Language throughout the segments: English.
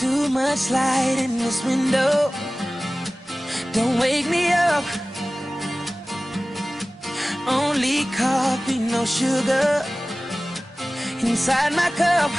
Too much light in this window. Don't wake me up. Only coffee, no sugar. Inside my cup.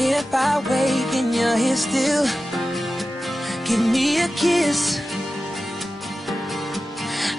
If I wake and you're here still, give me a kiss.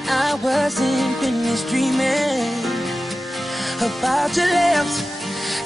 I wasn't finished dreaming about your lips.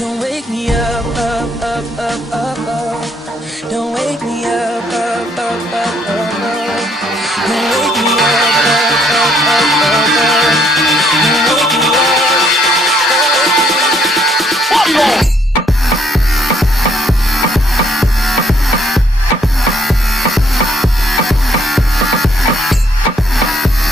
Don't wake me up, up, up, up, up, up. Don't wake me up,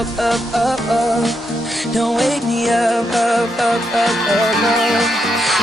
up, up, up, up. Don't wake me up, up, up, up, up, up.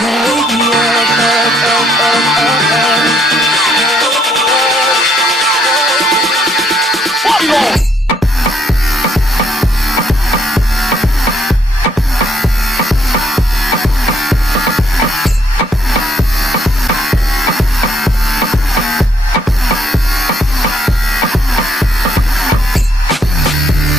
Don't wake me up, up, up, up, up, up.